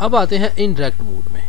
अब आते हैं इनडायरेक्ट मोड में।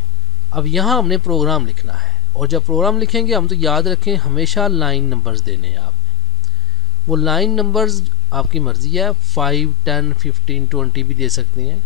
अब यहाँ हमने प्रोग्राम लिखना है। और जब प्रोग्राम लिखेंगे, हम तो याद रखें, हमेशा लाइन नंबर्स देने हैं आप। वो लाइन नंबर्स आपकी मर्ज़ी है। फाइव टेन फिफ्टीन ट्वेंटी भी दे सकते हैं।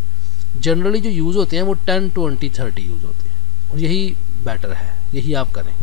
जनरली जो यूज़ होते हैं, वो टेन ट्वेंटी थर्टी यूज़ होते हैं। और यही बेटर है। यही आप करें।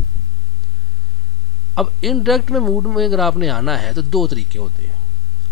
अब इनडायरेक्ट में मूड में अगर आपने आना है तो दो तरीके होते हैं।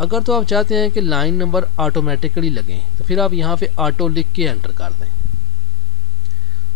अगर तो आप चाहते हैं कि लाइन नंबर ऑटोमेटिकली लगें तो फिर आप यहाँ पे ऑटो लिख के एंटर कर दें।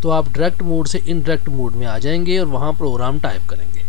तो आप डायरेक्ट मोड से इनडायरेक्ट मोड में आ जाएँगे और वहाँ प्रोग्राम टाइप करेंगे।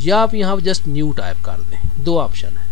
या आप यहाँ जस्ट न्यू टाइप कर दें। दो ऑप्शन है।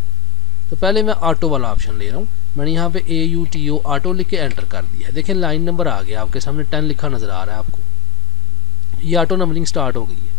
तो पहले मैं ऑटो वाला ऑप्शन ले रहा हूँ। मैंने यहाँ पे A U T O auto लिख के एंटर कर दिया देखें लाइन नंबर आ गया आपके सामने टेन लिखा नज़र आ रहा है आपको। ये ऑटो नंबरिंग स्टार्ट हो गई है।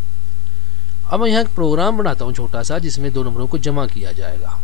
अब मैं यहाँ एक प्रोग्राम बनाता हूँ छोटा सा, जिसमें दो नंबरों को जमा किया जाएगा।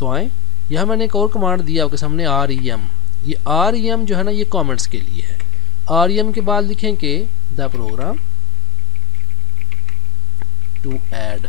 तो आए। यहाँ मैंने एक और कमांड दिया आपके सामने आर ई एम ये आर ई एम जो है ना, ये कॉमेंट्स के लिए है। आर एम के बाद लिखें कि the program to add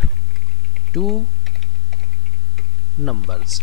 two numbers.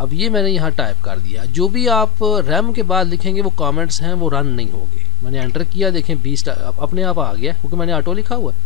अब ये मैंने यहाँ टाइप कर दिया। जो भी आप रैम के बाद लिखेंगे, वो कमेंट्स हैं, वो रन नहीं होंगे। मैंने एंटर किया, देखें, बीस अपने आप आ गया, क्योंकि मैंने ऑटो लिखा हुआ है,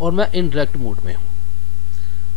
और मैं इनडायरेक्ट मोड में हूँ।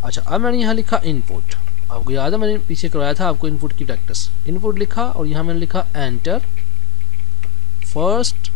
अच्छा अब मैंने यहाँ लिखा इनपुट। आपको याद है, मैंने पीछे करवाया था आपको इनपुट की प्रैक्टिस इनपुट लिखा, और यहाँ मैंने लिखा एंटर फ़र्स्ट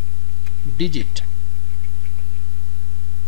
डिजिट।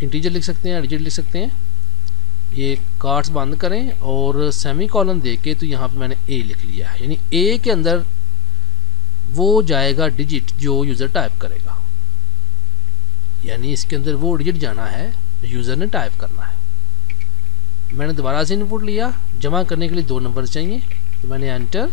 इंटीजर लिख सकते हैं डिजिट लिख सकते हैं। ये कार्ड्स बंद करें और सेमी कॉलन दे के तो यहाँ पे मैंने ए लिख लिया है। यानी ए के अंदर वो जाएगा डिजिट जो यूज़र टाइप करेगा। यानी इसके अंदर वो डिजिट जाना है यूज़र ने टाइप करना है। मैंने दोबारा से इनपुट लिया, जमा करने के लिए दो नंबर चाहिए तो मैंने एंटर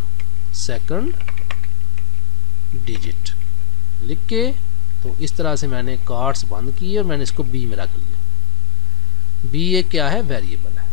सेकंड डिजिट। लिख के तो इस तरह से मैंने कार्ड्स बंद किए और मैंने इसको बी में रख लिया। बी ए क्या है? वेरिएबल है।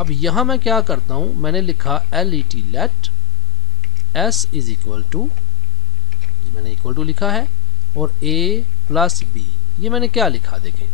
अब यहाँ मैं क्या करता हूँ? मैंने लिखा L E T let S is equal to मैंने इक्वल टू लिखा है, और ए प्लस बी ये मैंने क्या लिखा? देखें।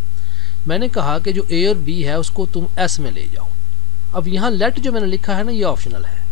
मैंने कहा कि जो ए और बी है, उसको तुम एस में ले जाओ। अब यहाँ लेट जो मैंने लिखा है ना, ये ऑप्शनल है।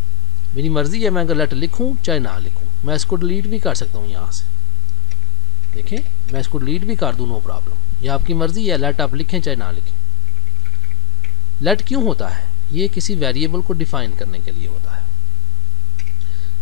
मेरी मर्ज़ी है, मैं अगर लेट लिखूँ, चाहे ना लिखूँ, मैं इसको डिलीट भी कर सकता हूँ यहाँ से। देखें, मैं इसको डिलीट भी कर दूँ नो प्रॉब्लम ये आपकी मर्ज़ी है लेट आप लिखें चाहे ना लिखें। लेट क्यों होता है? ये किसी वेरिएबल को डिफाइन करने के लिए होता है।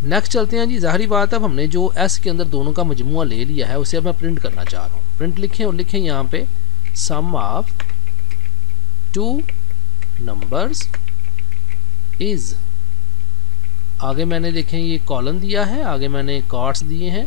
नेक्स्ट चलते हैं जी, जाहरी बात है हमने जो एस के अंदर दोनों का मजमुआ ले लिया है, उसे अब मैं प्रिंट करना चाह रहा हूँ। प्रिंट लिखें और लिखें यहाँ पे sum of two numbers is आगे मैंने देखें, ये कॉलन दिया है, आगे मैंने कार्ड्स दिए हैं।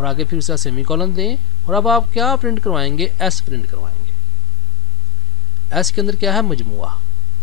और आगे फिर उसका सेमी कॉलन दें, और अब आप क्या प्रिंट करवाएँगे? एस प्रिंट करवाएँगे। एस के अंदर क्या है? मजमुआ।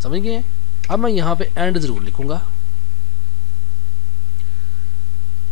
समझ गए अब मैं यहाँ पे एंड ज़रूर लिखूँगा।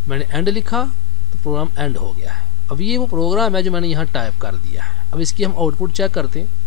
मैंने एंड लिखा तो प्रोग्राम एंड हो गया है। अब ये वो प्रोग्राम है जो मैंने यहाँ टाइप कर दिया है। अब इसकी हम आउटपुट चेक करते हैं।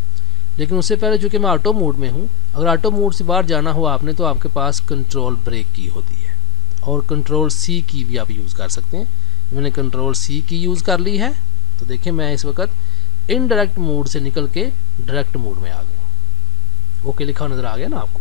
लेकिन उससे पहले, चूँकि मैं ऑटो मोड में हूँ, अगर ऑटो मोड से बाहर जाना हो आपने तो आपके पास कंट्रोल ब्रेक की होती है। और कंट्रोल सी की भी आप यूज़ कर सकते हैं। मैंने कंट्रोल सी की यूज़ कर ली है। तो देखिए मैं इस वक्त इनडायरेक्ट मोड से निकल के डायरेक्ट मोड में आ गया ओके लिखा नज़र आ गया ना आपको?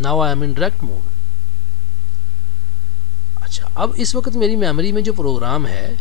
Now I am in direct mode अच्छा अब इस वक्त मेरी मेमोरी में जो प्रोग्राम है,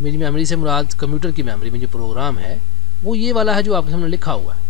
मेरी मेमोरी से मुराद कंप्यूटर की मेमोरी में जो प्रोग्राम है, वो ये वाला है जो आपके सामने लिखा हुआ है।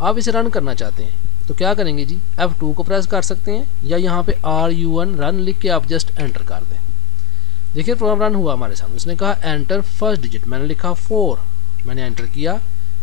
आप इसे रन करना चाहते हैं तो क्या करेंगे जी? F2 को प्रेस कर सकते हैं, या यहाँ पे आर यू वन रन लिख के आप जस्ट एंटर कर दें। देखिए प्रोग्राम रन हुआ हमारे सामने। उसने कहा एंटर फ़र्स्ट डिजिट मैंने लिखा फोर मैंने एंटर किया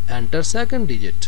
एंटर सेकंड डिजिट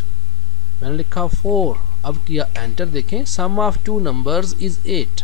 मैंने लिखा फोर अब किया एंटर देखें। Sum of two numbers is eight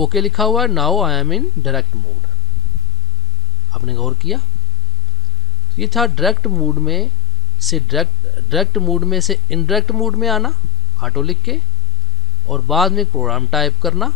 okay लिखा हुआ now I am in direct mode आपने गौर किया? ये था डायरेक्ट मोड में से डायरेक्ट डायरेक्ट मोड में से इनडायरेक्ट मोड में आना ऑटो लिख के, और बाद में प्रोग्राम टाइप करना,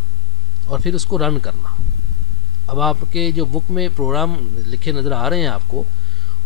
और फिर उसको रन करना। अब आपके जो बुक में प्रोग्राम लिखे नज़र आ रहे हैं आपको,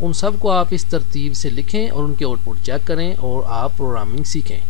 उन सबको आप इस तरतीब से लिखें और उनके आउटपुट चेक करें और आप प्रोग्रामिंग सीखें।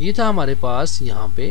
ये था हमारे पास यहाँ पे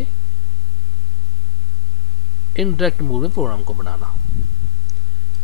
इनडायरेक्ट मोड में प्रोग्राम को बनाना।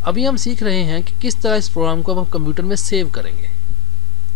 अभी हम सीख रहे हैं कि किस तरह इस प्रोग्राम को अब हम कंप्यूटर में सेव करेंगे।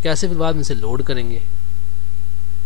कैसे फिर बाद में इसे लोड करेंगे?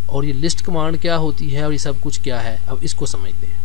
और ये लिस्ट कमांड क्या होती है और ये सब कुछ क्या है? अब इसको समझते हैं।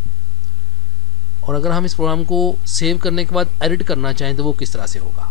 और अगर हम इस प्रोग्राम को सेव करने के बाद एडिट करना चाहें तो वो किस तरह से होगा?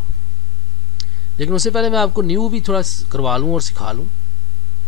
लेकिन उससे पहले मैं आपको न्यू भी थोड़ा करवा लूँ और सिखा लूँ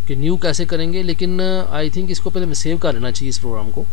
कि न्यू कैसे करेंगे, लेकिन आई थिंक इसको पहले मैं सेव कर लेना चाहिए इस प्रोग्राम को,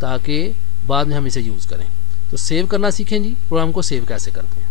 ताकि बाद में हम इसे यूज़ करें। तो सेव करना सीखें जी, प्रोग्राम को सेव कैसे करते हैं?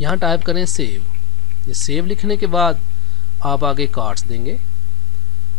यहाँ टाइप करें सेव ये सेव लिखने के बाद आप आगे कार्ड्स देंगे।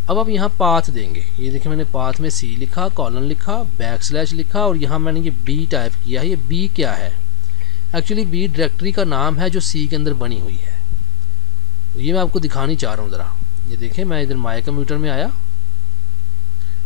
अब आप यहाँ पाथ देंगे। ये देखिए मैंने पाथ में सी लिखा कॉलन लिखा बैक स्लैश लिखा और यहाँ मैंने ये बी टाइप किया है। ये बी क्या है? एक्चुअली बी डायरेक्टरी का नाम है जो सी के अंदर बनी हुई है। तो ये मैं आपको दिखानी चाह रहा हूँ ज़रा। ये देखिए, मैं इधर माई कंप्यूटर में आया।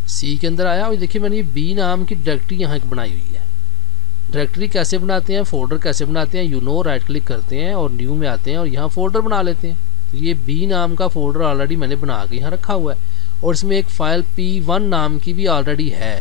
सी के अंदर आया और देखिए मैंने ये बी नाम की डायरेक्टरी यहाँ एक बनाई हुई है। डायरेक्टरी कैसे बनाते हैं? फोल्डर कैसे बनाते हैं? यू नो राइट क्लिक करते हैं और न्यू में आते हैं और यहाँ फोल्डर बना लेते हैं। तो ये बी नाम का फोल्डर ऑलरेडी मैंने बना के यहाँ रखा हुआ है। और इसमें एक फ़ाइल P1 नाम की भी ऑलरेडी है।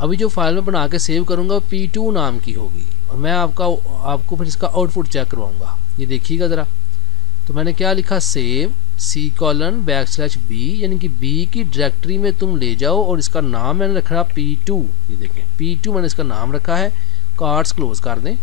अभी जो फ़ाइल मैं बना के सेव करूँगा, वो P2 नाम की होगी। और मैं आपका, आपको फिर इसका आउटपुट चेक करवाऊँगा। ये देखिएगा ज़रा। तो मैंने क्या लिखा? Save C colon back slash B यानी कि बी की डायरेक्टरी में तुम ले जाओ और इसका नाम मैंने रखा पी टू ये देखें पी टू मैंने इसका नाम रखा है। कार्ड्स क्लोज कर दें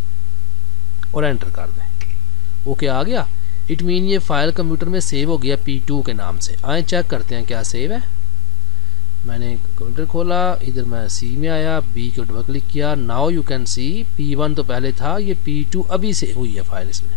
और एंटर कर दें। ओके, आ गया? इट मीन ये फ़ाइल कंप्यूटर में सेव हो गया पी टू के नाम से। आए चेक करते हैं क्या सेव है। मैंने कंप्यूटर खोला, इधर मैं सी में आया बी को डबल क्लिक किया। Now you can see P one तो पहले था, ये पी टू अभी सेव हुई है फ़ाइल इसमें।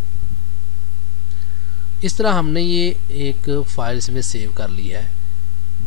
इस तरह हमने ये एक फ़ाइल इसमें सेव कर ली है।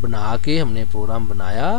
बना के हमने प्रोग्राम बनाया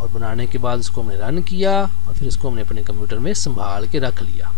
और बनाने के बाद उसको हमने रन किया और फिर उसको हमने अपने कंप्यूटर में संभाल के रख लिया।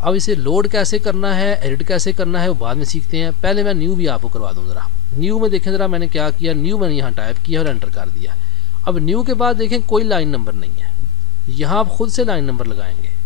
अब इसे लोड कैसे करना है एडिट कैसे करना है, वो बाद में सीखते हैं। पहले मैं न्यू भी आपको करवा दूँ ज़रा। न्यू में देखें ज़रा मैंने क्या किया। न्यू मैंने यहाँ टाइप किया और एंटर कर दिया। अब न्यू के बाद देखें कोई लाइन नंबर नहीं है। यहाँ आप खुद से लाइन नंबर लगाएँगे।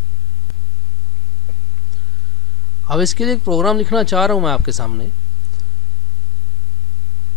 अब इसके लिए एक प्रोग्राम लिखना चाह रहा हूँ मैं आपके सामने।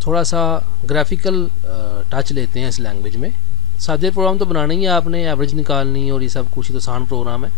थोड़ा सा ग्राफिकल टच लेते हैं इस लैंग्वेज में। सादे प्रोग्राम तो बनाना ही है आपने एवरेज निकालनी और ये सब कुछ तो आसान प्रोग्राम है।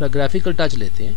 थोड़ा ग्राफिकल टच लेते हैं।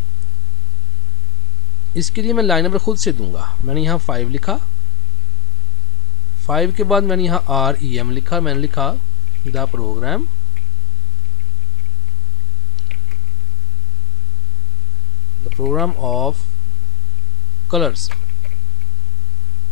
इसके लिए मैं लाइन नंबर खुद से दूँगा। मैंने यहाँ फाइव लिखा। फाइव के बाद मैंने यहाँ आर ई एम लिखा। मैंने लिखा the program the program of colours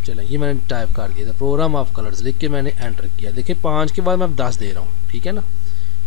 चलो, ये मैंने टाइप कर दिया। द प्रोग्राम ऑफ़ कलर्स लिख के मैंने एंटर किया। देखिए पाँच के बाद मैं दस दे रहा हूँ। ठीक है ना?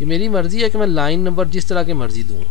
ये मेरी मर्ज़ी है कि मैं लाइन नंबर जिस तरह की मर्ज़ी दूँ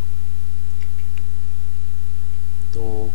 तो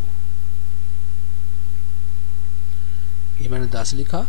ये मैंने दस लिखा।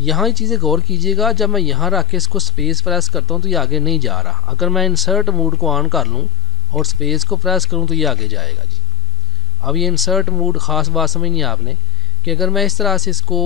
यहाँ ये चीज़ें गौर कीजिएगा जब मैं यहाँ रख के इसको स्पेस प्रेस करता हूँ तो ये आगे नहीं जा रहा। अगर मैं इंसर्ट मूड को ऑन कर लूँ और स्पेस को प्रेस करूँ तो ये आगे जाएगा जी। अब ये इंसर्ट मूड ख़ास बात समझनी है आपने कि अगर मैं इस तरह से इसको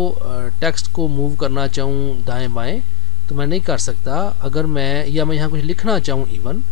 टेक्स्ट को मूव करना चाहूँ दाएँ बाएँ तो मैं नहीं कर सकता। अगर मैं या मैं यहाँ कुछ लिखना चाहूँ इवन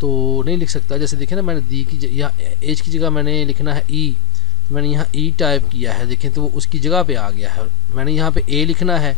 तो नहीं लिख सकता। जैसे देखें ना मैंने दी की या एज की जगह मैंने लिखना है ई e, मैंने यहाँ ई e टाइप किया है, देखें तो वो उसकी जगह पे आ गया है। मैंने यहाँ पे ए लिखना है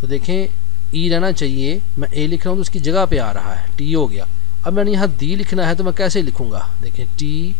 तो देखें ई e रहना चाहिए, मैं ए लिख रहा हूँ तो उसकी जगह पे आ रहा है टी हो गया। अब मैंने यहाँ दी लिखना है तो मैं कैसे लिखूँगा? देखें टी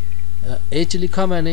एच लिखा मैंने,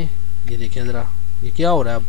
ये देखें ज़रा, ये क्या हो रहा है अब?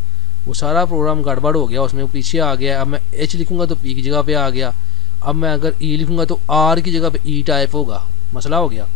वो सारा प्रोग्राम गड़बड़ हो गया, उसमें पीछे आ गया, अब मैं एच लिखूँगा तो पी की जगह पर आ गया। अब मैं अगर ई लिखूँगा तो आर की जगह पर ई टाइप होगा, मसला हो गया।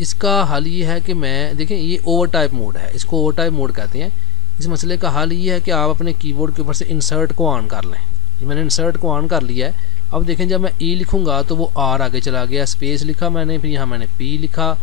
इसका हल ये है कि मैं, देखें, ये ओवर टाइप मोड है। इसको ओवर टाइप मोड कहते हैं। इस मसले का हल ये है कि आप अपने कीबोर्ड के ऊपर से इंसर्ट को ऑन कर लें। ये मैंने इंसर्ट को ऑन कर लिया है। अब देखें, जब मैं ई e लिखूँगा तो वो आर आगे चला गया। स्पेस लिखा मैंने, फिर यहाँ मैंने पी लिखा।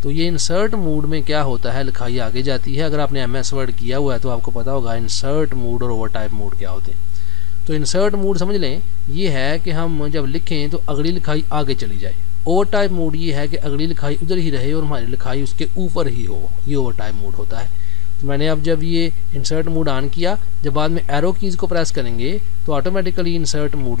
तो ये इंसर्ट मोड में क्या होता है? लिखाई आगे जाती है। अगर आपने एम एस वर्ड किया हुआ है तो आपको पता होगा इंसर्ट मोड और ओवर टाइप मोड क्या होते हैं। तो इंसर्ट मोड समझ लें, ये है कि हम जब लिखें तो अगली लिखाई आगे चली जाए। ओवर टाइप मोड ये है कि अगली लिखाई उधर ही रहे और हमारी लिखाई उसके ऊपर ही हो। ये ओवर टाइप मोड होता है। तो मैंने अब जब ये इंसर्ट मोड ऑन किया, जब बाद में एरो कीज़ को प्रेस करेंगे तो ऑटोमेटिकली इंसर्ट मोड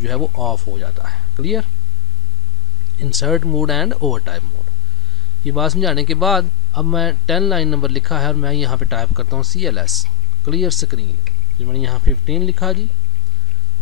जो है वो ऑफ़ हो जाता है। Clear insert mode and overtype mode ये बात समझाने के बाद अब मैं टेन लाइन नंबर लिखा है और मैं यहाँ पे टाइप करता हूँ C L S clear screen जो मैंने यहाँ फिफ्टीन लिखा जी।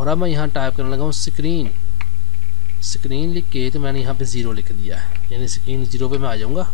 और अब मैं यहाँ टाइप करने लगा हूँ स्क्रीन स्क्रीन लिख के तो मैंने यहाँ पे ज़ीरो लिख दिया है। यानी स्क्रीन ज़ीरो पे मैं आ जाऊँगा।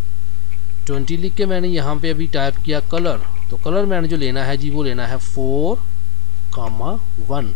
ट्वेंटी लिख के मैंने यहाँ पे अभी टाइप किया कलर तो कलर मैंने जो लेना है जी, वो लेना है फोर कामा वन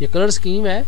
ये कलर स्कीम है।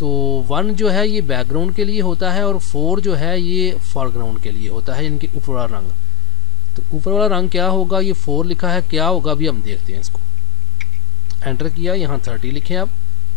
तो वन जो है ये बैकग्राउंड के लिए होता है और फोर जो है ये फॉरग्राउंड के लिए होता है, इनके ऊपर वाला रंग। तो ऊपर वाला रंग क्या होगा? ये फोर लिखा है। क्या होगा? अभी हम देखते हैं इसको। एंटर किया। यहाँ थर्टी लिखें अब।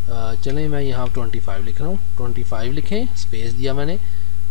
चलें, मैं यहाँ ट्वेंटी फाइव लिख रहा हूँ। ट्वेंटी फाइव लिखें स्पेस दिया मैंने।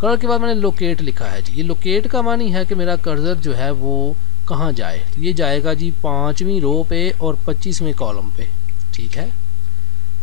कलर के बाद मैंने लोकेट लिखा है जी। ये लोकेट का मानी है कि मेरा कर्जर जो है वो कहाँ जाए? तो ये जाएगा जी पाँचवीं रो पे और पच्चीसवें कॉलम पे। ठीक है?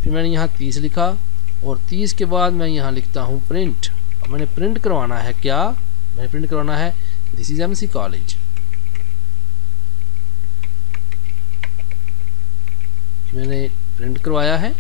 फिर मैंने यहाँ तीस लिखा और तीस के बाद मैं यहाँ लिखता हूँ प्रिंट मैंने प्रिंट करवाना है क्या? मैंने प्रिंट करवाना है this is M C college मैंने प्रिंट करवाया है।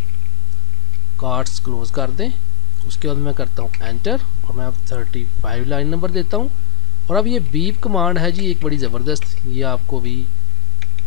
कार्ड्स क्लोज कर दें। उसके बाद मैं करता हूँ एंटर और मैं अब थर्टी फाइव लाइन नंबर देता हूँ। और अब ये बीप कमांड है जी, एक बड़ी ज़बरदस्त। ये आपको भी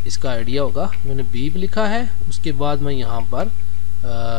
इसका आइडिया होगा। मैंने बीप लिखा है। उसके बाद मैं यहाँ पर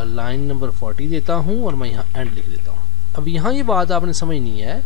लाइन नंबर फोर्टी देता हूँ और मैं यहाँ एंड लिख देता हूँ। अब यहाँ ये बात आपने समझनी है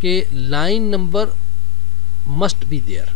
कि line number must be there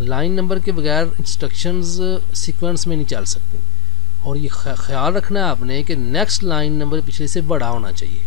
line number के बगैर इंस्ट्रक्शंस सीक्वेंस में नहीं चल सकते। और ये ख्याल रखना है आपने कि नेक्स्ट लाइन नंबर पिछले से बड़ा होना चाहिए।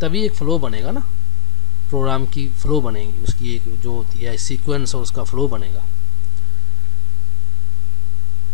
तभी एक फ़्लो बनेगा ना। प्रोग्राम की फ़्लो बनेगी, उसकी एक जो होती है सीक्वेंस और उसका फ़्लो बनेगा।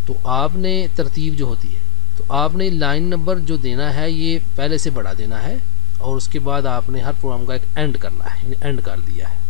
तो आपने तरतीब जो होती है तो आपने लाइन नंबर जो देना है, ये पहले से बढ़ा देना है और उसके बाद आपने हर प्रोग्राम का एक एंड करना है एंड कर दिया है।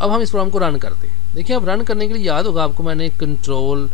अब हम इस प्रोग्राम को रन करते हैं। देखिए, अब रन करने के लिए याद होगा आपको मैंने कंट्रोल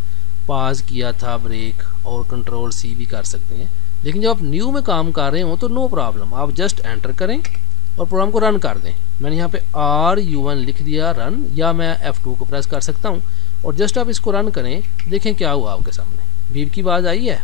पाज किया था ब्रेक और कंट्रोल सी भी कर सकते हैं। लेकिन जब आप न्यू में काम कर रहे हो तो नो प्रॉब्लम आप जस्ट एंटर करें और प्रोग्राम को रन कर दें। मैंने यहाँ पे आर यू वन लिख दिया रन या मैं एफ़ टू को प्रेस कर सकता हूँ। और जस्ट आप इसको रन करें, देखें क्या हुआ आपके सामने। बीप की आवाज़ आई है?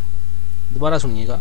दोबारा सुनिएगा।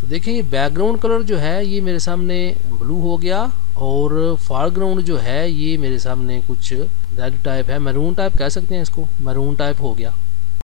तो देखें, ये बैकग्राउंड कलर जो है, ये मेरे सामने ब्लू हो गया और फॉरग्राउंड जो है, ये मेरे सामने कुछ रेड टाइप है। मरून टाइप कह सकते हैं इसको? मरून टाइप हो गया।